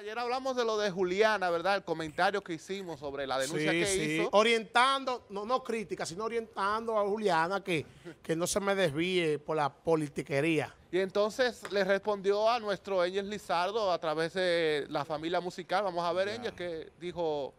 ayer hablamos de lo de Juliana, ¿verdad? El comentario que hicimos sobre la denuncia Sí, que sí. hizo. Orientando, no, no crítica, sino orientando a Juliana que, que no se me desvíe por la politiquería. Y entonces le respondió a nuestro Angel Lizardo a través de la familia musical. Vamos a ver, Angel, que dijo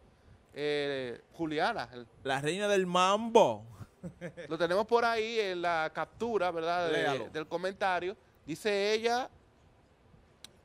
eh, Juliana. El- La reina del mambo. Lo tenemos por ahí en la captura, ¿verdad? de- del comentario. Dice ella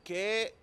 que,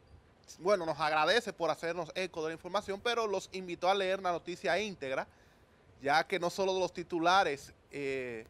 bueno, nos agradece por hacernos eco de la información, pero los invitó a leer la noticia íntegra, ya que no solo de los titulares, eh,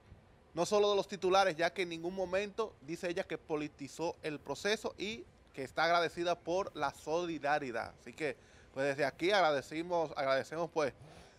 no solo de los titulares, ya que en ningún momento dice ella que politizó el proceso y que está agradecida por la solidaridad. Así que, pues desde aquí agradecimos, agradecemos pues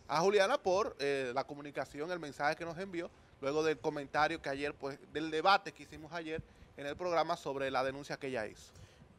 a Juliana por eh, la comunicación, el mensaje que nos envió, luego del comentario que ayer, pues, del debate que hicimos ayer en el programa sobre la denuncia que ella hizo.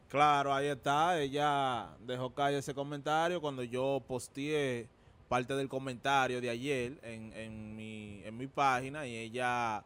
Claro, ahí está. Ella dejó caer ese comentario cuando yo posteé parte del comentario de ayer en, en mi, en mi página y ella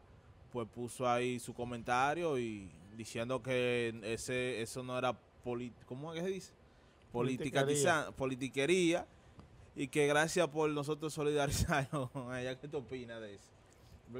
pues puso ahí su comentario y diciendo que ese eso no era poli- ¿cómo es que se dice? Politiquería. Politiquería y que gracias por nosotros solidarizarnos con ella. ¿Qué te opinas de eso?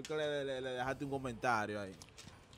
Que le, le- le dejaste un comentario ahí.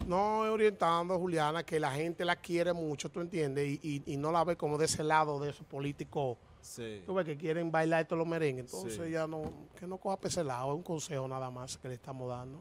No orientando a Juliana que la gente la quiere mucho, ¿tú entiendes? Y, y- y no la ve como de ese lado de esos políticos, Sí. tú ves que quieren bailar todos los merengues. Entonces Sí. ya no, que no coja ese lado, es un consejo nada más que le estamos dando.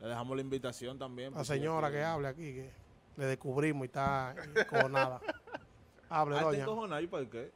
Le dejamos la invitación también. La señora que hable aquí, que le descubrimos y está nada. Hable, Ah, ¿te doña. por qué?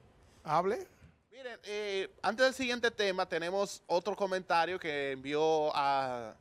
Hable. Miren, eh, antes del siguiente tema tenemos otro comentario que envió a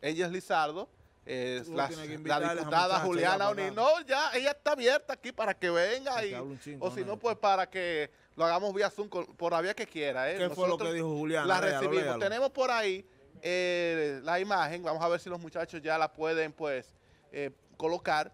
Angel Lizardo, eh, la, diputada Juliana acá. No, ya, ella está abierta aquí para que venga y, o si no, pues para que lo hagamos vía Zoom con- por la vía que quiera. ¿eh? ¿Qué fue lo Nosotros que dijo Juliana? La Léalo, recibimos. léalo. Tenemos por ahí eh, la imagen, vamos a ver si los muchachos ya la pueden pues eh, colocar.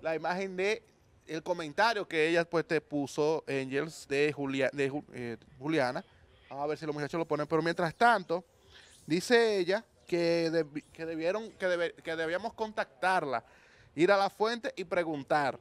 La imagen de el comentario que ella pues te puso, Angels, de, Julia- de Ju- Juliana. Vamos a ver si los muchachos lo ponen. Pero mientras tanto, dice ella que, debi- que debieron, que, debe- que debíamos contactarla, ir a la fuente y preguntar.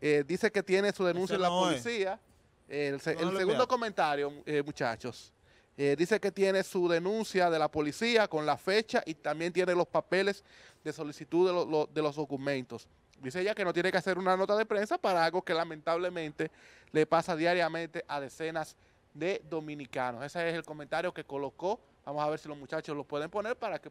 Eh, dice que tiene su denuncia Ese en la no policía. El, No segundo comentario, eh, muchachos. Eh, dice que tiene su denuncia de la policía con la fecha y también tiene los papeles de solicitud de, lo- lo- de los documentos. Dice ella que no tiene que hacer una nota de prensa para algo que lamentablemente le pasa diariamente a decenas de dominicanos. Ese es el comentario que colocó. Vamos a ver si los muchachos lo pueden poner para que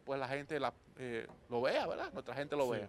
pues la gente la, eh, lo vea, ¿verdad? Nuestra gente lo Sí. vea.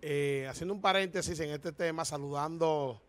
Eh, haciendo un paréntesis en este tema, saludando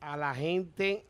a la gente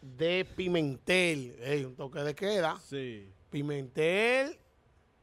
de Pimentel. Ey, un toque de queda. Sí. Pimentel,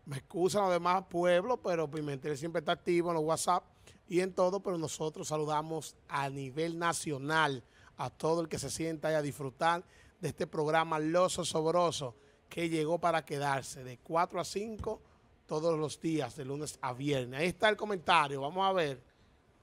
me excusan los demás pueblos, pero Pimentel siempre está activo en los WhatsApp y en todo, pero nosotros saludamos a nivel nacional a todo el que se sienta ahí a disfrutar de este programa Loso Sobroso que llegó para quedarse de 4 a 5 todos los días, de lunes a viernes. Ahí está el comentario, vamos a ver.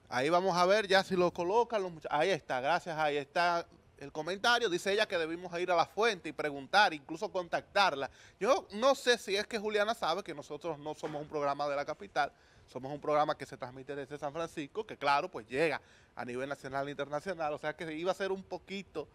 Ahí vamos a ver ya si lo colocan los mucha- Ahí está, gracias, ahí está el comentario. Dice ella que debimos ir a la fuente y preguntar, incluso contactarla. Yo no sé si es que Juliana sabe que nosotros no somos un programa de la capital, somos un programa que se transmite desde San Francisco, que claro, pues llega a nivel nacional e internacional, o sea que iba a ser un poquito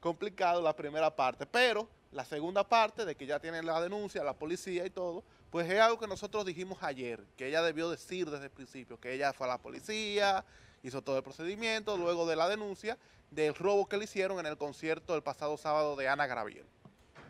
complicado la primera parte, pero la segunda parte de que ya tienen la denuncia, la policía y todo, pues es algo que nosotros dijimos ayer, que ella debió decir desde el principio, que ella fue a la policía, hizo todo el procedimiento, luego de la denuncia del robo que le hicieron en el concierto del pasado sábado de Ana Graviel.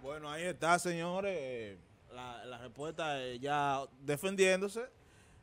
Bueno, ahí está, señores. La, la respuesta eh, ya defendiéndose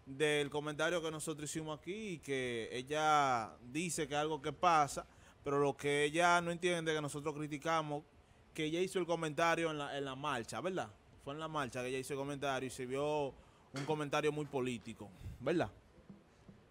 del comentario que nosotros hicimos aquí y que ella dice que algo que pasa, pero lo que ella no entiende que nosotros criticamos, que ella hizo el comentario en la, en la marcha, ¿verdad? Fue en la marcha que ella hizo el comentario y se vio un comentario muy político, ¿verdad?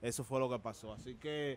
Eso fue lo que pasó. Así que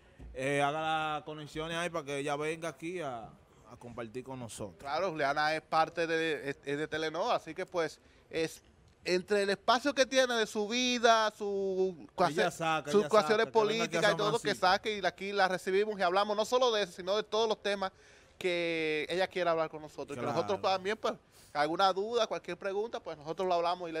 eh, haga las conexiones ahí para que ella venga aquí a, a compartir con nosotros. Claro, Juliana es parte de, es- de Telenor, así que pues es entre el espacio que tiene de su vida, su, Ella saca, sus cuestiones políticas y todo lo que saque y aquí la recibimos y hablamos no solo de eso, sino de todos los temas que ella quiere hablar con nosotros. Y que nosotros también, pues, alguna duda, cualquier pregunta, pues nosotros lo hablamos y le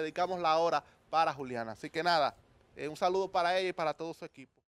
dedicamos la hora para Juliana. Así que nada, eh, un saludo para ella y para todo su equipo.